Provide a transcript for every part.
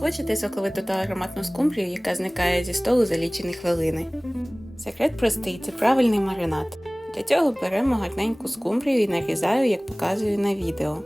Хочете соковиту та ароматну скумбрію, яка зникає зі столу за лічені хвилини? Секрет простий це правильний маринад. Для цього беремо гарненьку скумбрію і нарізаю, як показую на відео.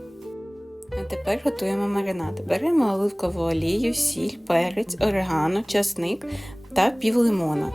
А тепер готуємо маринад. Беремо оливкову олію, сіль, перець, орегано, часник та пів лимона.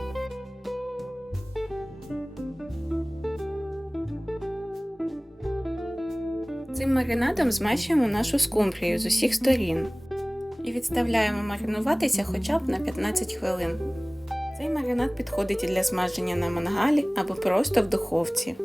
Цим маринадом змащуємо нашу скумбрію з усіх сторін і відставляємо маринуватися хоча б на 15 хвилин. Цей маринад підходить і для смаження на мангалі або просто в духовці.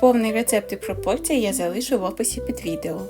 Повний рецепт і пропорції я залишу в описі під відео.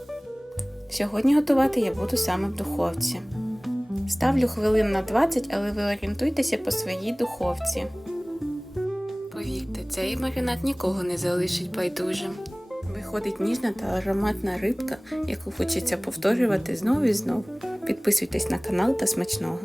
Сьогодні готувати я буду саме в духовці. Ставлю хвилин на 20, але ви орієнтуйтеся по своїй духовці. Повірте, цей маринад нікого не залишить байдужим. Виходить ніжна та ароматна рибка, яку хочеться повторювати знову і знову. Підписуйтесь на канал та смачного.